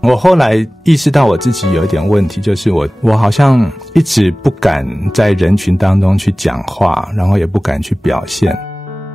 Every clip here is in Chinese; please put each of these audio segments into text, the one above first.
我后来意识到我自己有一点问题，就是我我好像一直不敢在人群当中去讲话，然后也不敢去表现。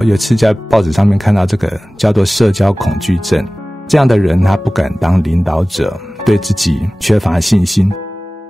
有次在报纸上面看到这个叫做社交恐惧症，这样的人他不敢当领导者，对自己缺乏信心。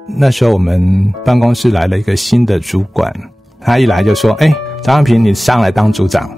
那时候我们办公室来了一个新的主管，他一来就说：“哎，张安平，你上来当组长。”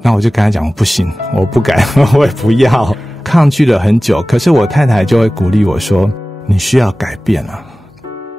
那我就跟他讲：“我不行，我不敢，我也不要。”抗拒了很久，可是我太太就会鼓励我说：“你需要改变了。”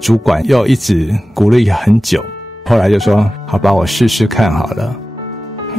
主管又一直鼓励很久，后来就说：“好吧，我试试看好了。”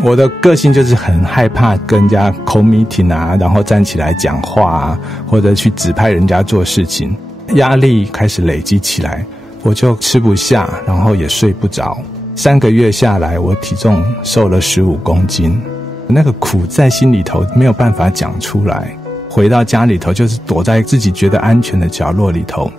我的个性就是很害怕跟人家 call meeting 啊，然后站起来讲话啊，或者去指派人家做事情，压力开始累积起来，我就吃不下，然后也睡不着。三个月下来，我体重瘦了十五公斤。那个苦在心里头没有办法讲出来，回到家里头就是躲在自己觉得安全的角落里头，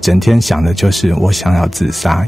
整天想的就是我想要自杀，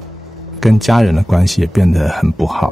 跟家人的关系也变得很不好。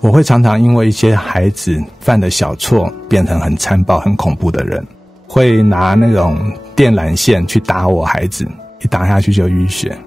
我会常常因为一些孩子犯的小错，变成很残暴、很恐怖的人，会拿那种电缆线去打我孩子，一打下去就淤血。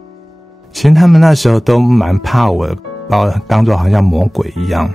其实他们那时候都蛮怕我，把我当做好像魔鬼一样。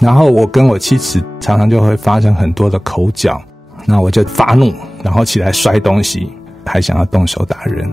然后我跟我妻子常常就会发生很多的口角，那我就发怒，然后起来摔东西，还想要动手打人。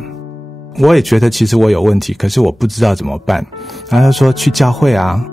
我也觉得其实我有问题，可是我不知道怎么办。然后他说去教会啊。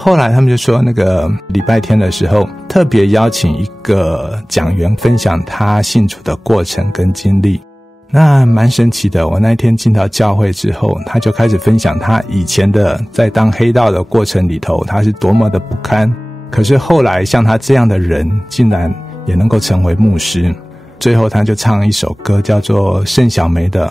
后来他们就说那个礼拜天的时候，特别邀请一个讲员分享他信主的过程跟经历。那蛮神奇的。我那一天进到教会之后，他就开始分享他以前的在当黑道的过程里头，他是多么的不堪。可是后来像他这样的人，竟然也能够成为牧师。最后他就唱一首歌，叫做盛小梅的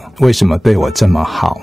《为什么对我这么好》。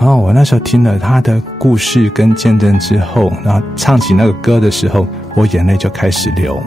然后我那时候听了他的故事跟见证之后，然后唱起那个歌的时候，我眼泪就开始流。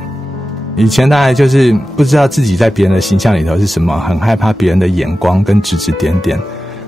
以前大概就是不知道自己在别人的形象里头是什么，很害怕别人的眼光跟指指点点。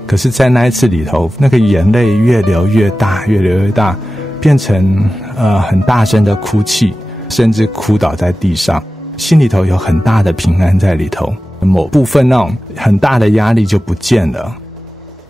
可是，在那一次里头，那个眼泪越流越大，越流越大，变成呃很大声的哭泣，甚至哭倒在地上，心里头有很大的平安在里头，某部分那种很大的压力就不见了。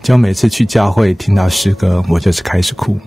就每次去教会听到诗歌，我就是开始哭。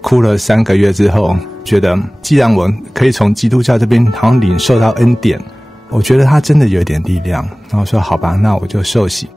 哭了三个月之后，觉得既然我可以从基督教这边好像领受到恩典，我觉得他真的有点力量。然后说好吧，那我就受洗。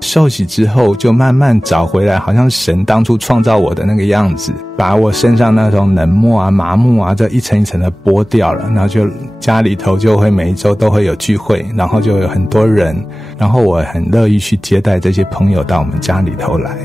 受洗之后，就慢慢找回来，好像神当初创造我的那个样子，把我身上那种冷漠啊、麻木啊，这一层一层的剥掉了。然后就家里头就会每一周都会有聚会，然后就有很多人，然后我很乐意去接待这些朋友到我们家里头来。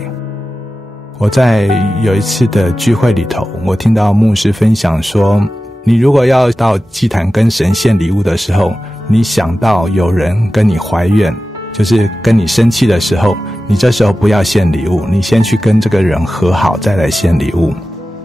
我在有一次的聚会里头，我听到牧师分享说：“你如果要到祭坛跟神献礼物的时候，你想到有人跟你怀怨，就是跟你生气的时候，你这时候不要献礼物，你先去跟这个人和好，再来献礼物。”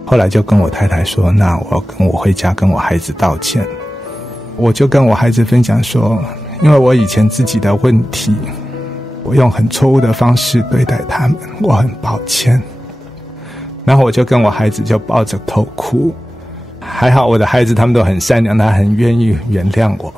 后来就跟我太太说：“那我要跟我回家跟我孩子道歉。”我就跟我孩子分享说：“因为我以前自己的问题，我用很错误的方式对待他们，我很抱歉。”然后我就跟我孩子就抱着头哭，还好我的孩子他们都很善良，他很愿意原谅我，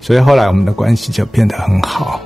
所以后来我们的关系就变得很好。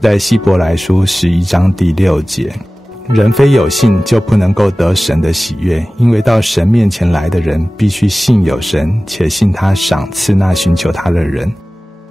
在希伯来书十一章第六节，人非有信就不能够得神的喜悦，因为到神面前来的人必须信有神，且信他赏赐那寻求他的人。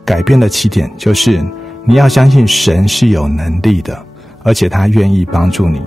改变的起点就是你要相信神是有能力的，而且他愿意帮助你。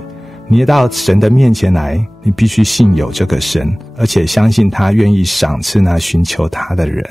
你到神的面前来，你必须信有这个神，而且相信他愿意赏赐那寻求他的人。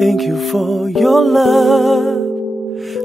Thank you for your love.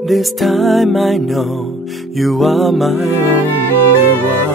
This time I know you are my only